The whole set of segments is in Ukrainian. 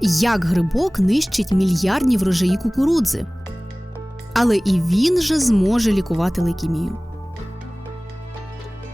як грибок нищить мільярдні врожаї кукурудзи. Але і він же зможе лікувати лейкемію.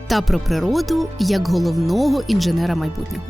Та про природу як головного інженера майбутнього.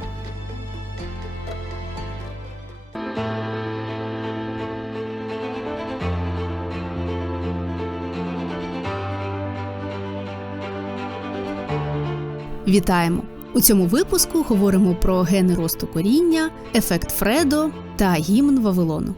Вітаємо! У цьому випуску говоримо про гени росту коріння, ефект Фредо та гімн Вавилону.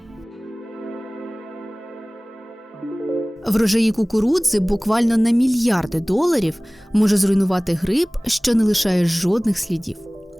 Врожаї кукурудзи буквально на мільярди доларів може зруйнувати гриб, що не лишає жодних слідів.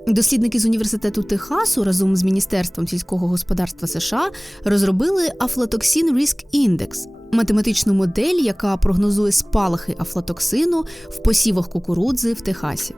Дослідники з університету Техасу разом з Міністерством сільського господарства США розробили Aflatoxin Risk Index – математичну модель, яка прогнозує спалахи афлатоксину в посівах кукурудзи в Техасі.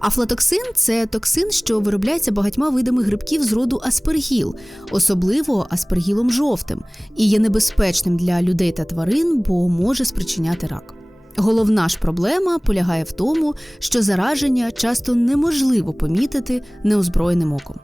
Афлатоксин це токсин, що виробляється багатьма видами грибків з роду аспергіл, особливо аспергілом жовтим, і є небезпечним для людей та тварин, бо може спричиняти рак. Головна ж проблема полягає в тому, що зараження часто неможливо помітити неозброєним оком.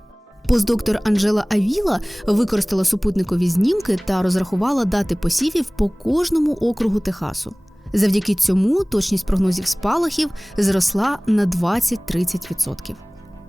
Постдоктор Анжела Авіла використала супутникові знімки та розрахувала дати посівів по кожному округу Техасу. Завдяки цьому точність прогнозів спалахів зросла на 20-30%.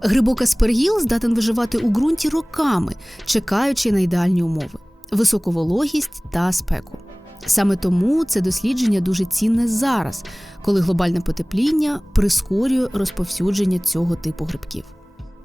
Грибок аспергіл здатен виживати у ґрунті роками, чекаючи на ідеальні умови, високу вологість та спеку. Саме тому це дослідження дуже цінне зараз, коли глобальне потепління прискорює розповсюдження цього типу грибків.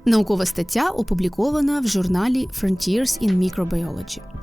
Наукова стаття опублікована в журналі Frontiers in Microbiology.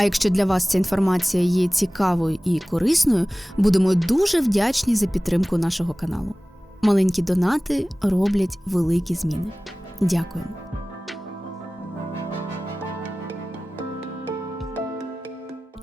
А якщо для вас ця інформація є цікавою і корисною, будемо дуже вдячні за підтримку нашого каналу. Маленькі донати роблять великі зміни. Дякуємо.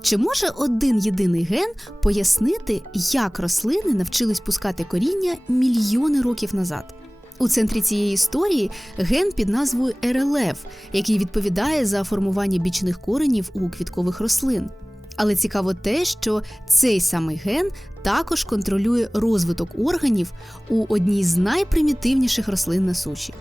Чи може один єдиний ген пояснити, як рослини навчились пускати коріння мільйони років назад? У центрі цієї історії ген під назвою РЛФ, який відповідає за формування бічних коренів у квіткових рослин. Але цікаво те, що цей самий ген також контролює розвиток органів у одній з найпримітивніших рослин на суші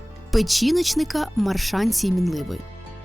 печіночника маршанції мінливої.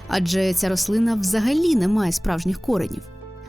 Адже ця рослина взагалі не має справжніх коренів.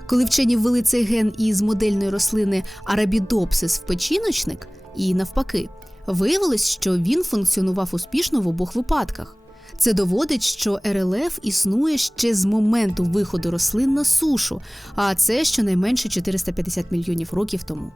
Коли вчені ввели цей ген із модельної рослини Арабідопсис в печіночник, і навпаки, Виявилось, що він функціонував успішно в обох випадках. Це доводить, що РЛФ існує ще з моменту виходу рослин на сушу, а це щонайменше 450 мільйонів років тому.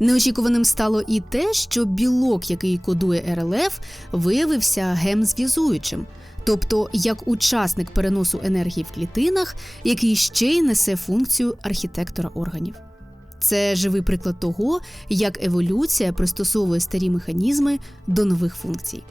Неочікуваним стало і те, що білок, який кодує РЛФ, виявився гемзв'язуючим, тобто як учасник переносу енергії в клітинах, який ще й несе функцію архітектора органів. Це живий приклад того, як еволюція пристосовує старі механізми до нових функцій.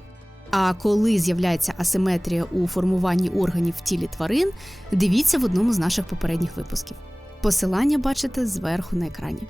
А коли з'являється асиметрія у формуванні органів в тілі тварин, дивіться в одному з наших попередніх випусків. Посилання бачите зверху на екрані.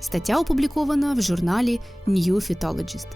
Стаття опублікована в журналі New Phytologist.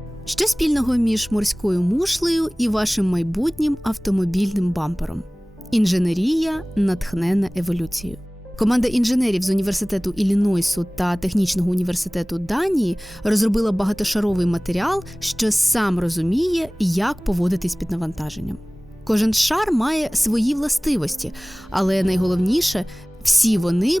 Що спільного між морською мушлею і вашим майбутнім автомобільним бампером? Інженерія натхнена еволюцією. Команда інженерів з університету Іллінойсу та технічного університету Данії розробила багатошаровий матеріал, що сам розуміє, як поводитись під навантаженням. Кожен шар має свої властивості, але найголовніше всі вони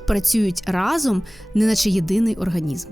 працюють разом, неначе єдиний організм.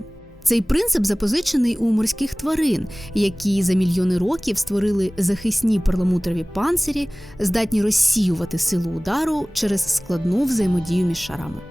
Цей принцип запозичений у морських тварин, які за мільйони років створили захисні перламутрові панцирі, здатні розсіювати силу удару через складну взаємодію між шарами.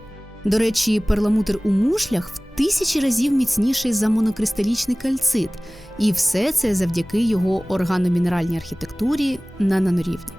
До речі, перламутр у мушлях в тисячі разів міцніший за монокристалічний кальцит, і все це завдяки його органомінеральній архітектурі на нанорівні.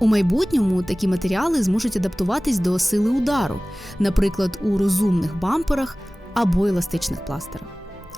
У майбутньому такі матеріали зможуть адаптуватись до сили удару, наприклад, у розумних бамперах або еластичних пластерах.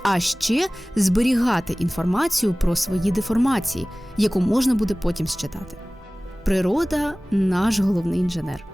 А ще зберігати інформацію про свої деформації, яку можна буде потім считати. Природа наш головний інженер.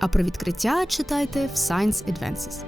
А про відкриття читайте в Science Advances.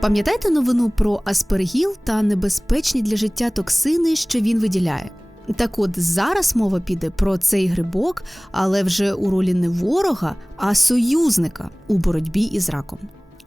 Пам'ятаєте новину про аспергіл та небезпечні для життя токсини, що він виділяє? Так от зараз мова піде про цей грибок, але вже у ролі не ворога, а союзника у боротьбі із раком.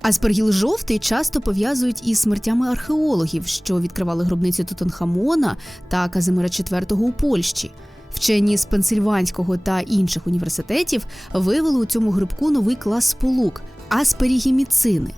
Аспергіл жовтий часто пов'язують із смертями археологів, що відкривали гробниці Тутанхамона та Казимира IV у Польщі. Вчені з Пенсильванського та інших університетів вивели у цьому грибку новий клас сполук асперігіміцини.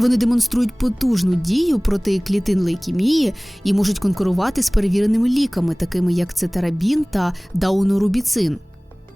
Вони демонструють потужну дію проти клітин лейкемії і можуть конкурувати з перевіреними ліками, такими як цитарабін та даунорубіцин.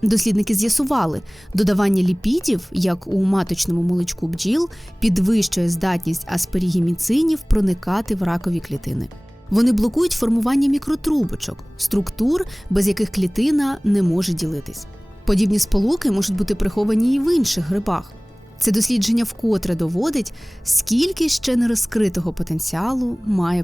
Дослідники з'ясували, додавання ліпідів, як у маточному молочку бджіл, підвищує здатність асперігіміцинів проникати в ракові клітини. Вони блокують формування мікротрубочок, структур, без яких клітина не може ділитись. Подібні сполуки можуть бути приховані і в інших грибах. Це дослідження вкотре доводить, скільки ще нерозкритого потенціалу має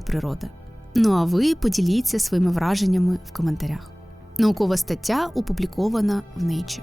природа. Ну а ви поділіться своїми враженнями в коментарях. Наукова стаття опублікована в Nature.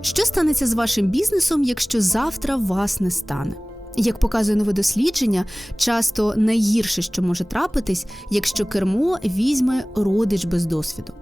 Що станеться з вашим бізнесом, якщо завтра вас не стане? Як показує нове дослідження, часто найгірше, що може трапитись, якщо кермо візьме родич без досвіду.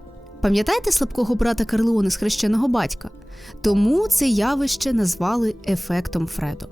Пам'ятаєте слабкого брата Карлеоне з хрещеного батька? Тому це явище назвали ефектом Фредо.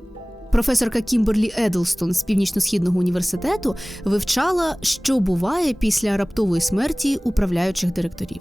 Професорка Кімберлі Едлстон з північно-східного університету вивчала, що буває після раптової смерті управляючих директорів.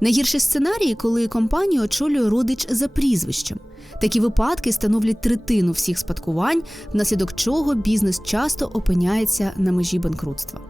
Найгірші сценарії, коли компанію очолює родич за прізвищем. Такі випадки становлять третину всіх спадкувань, внаслідок чого бізнес часто опиняється на межі банкрутства.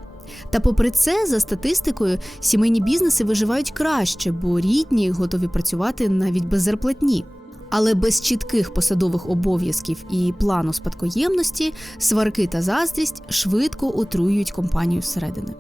Та попри це, за статистикою, сімейні бізнеси виживають краще, бо рідні готові працювати навіть без зарплатні. Але без чітких посадових обов'язків і плану спадкоємності сварки та заздрість швидко отруюють компанію зсередини.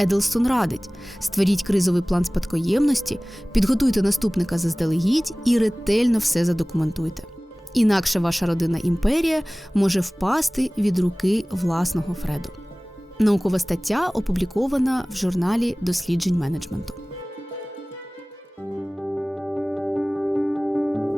Едлстон радить: створіть кризовий план спадкоємності, підготуйте наступника заздалегідь і ретельно все задокументуйте. Інакше ваша родинна імперія може впасти від руки власного Фреду. Наукова стаття опублікована в журналі досліджень менеджменту.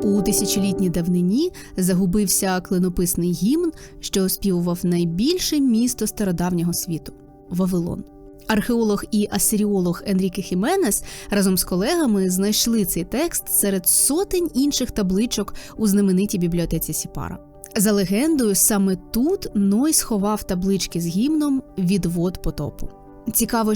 У тисячолітній давнині загубився клинописний гімн, що оспівував найбільше місто стародавнього світу Вавилон. Археолог і асиріолог Енріке Хіменес разом з колегами знайшли цей текст серед сотень інших табличок у знаменитій бібліотеці Сіпара. За легендою, саме тут Ной сховав таблички з гімном Відвод потопу. Цікаво,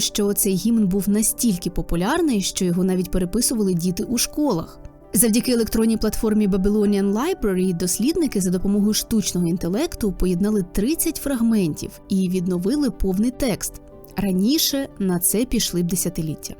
що цей гімн був настільки популярний, що його навіть переписували діти у школах. Завдяки електронній платформі Babylonian Library дослідники за допомогою штучного інтелекту поєднали 30 фрагментів і відновили повний текст. Раніше на це пішли б десятиліття.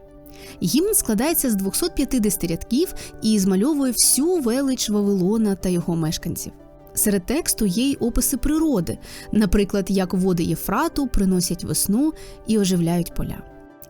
Гімн складається з 250 рядків і змальовує всю велич Вавилона та його мешканців. Серед тексту є й описи природи, наприклад, як води Єфрату приносять весну і оживляють поля,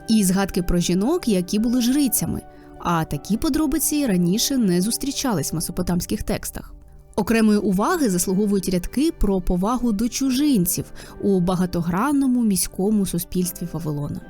і згадки про жінок, які були жрицями. А такі подробиці раніше не зустрічались в месопотамських текстах. Окремої уваги заслуговують рядки про повагу до чужинців у багатогранному міському суспільстві Вавилона.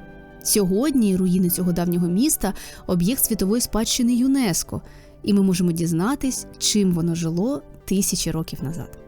Сьогодні руїни цього давнього міста об'єкт світової спадщини ЮНЕСКО, і ми можемо дізнатись, чим воно жило тисячі років назад.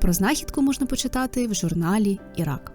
Про знахідку можна почитати в журналі Ірак.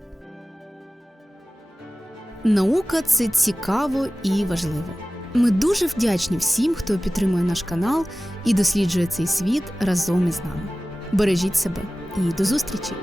Наука це цікаво і важливо. Ми дуже вдячні всім, хто підтримує наш канал і досліджує цей світ разом із нами. Бережіть себе і до зустрічі!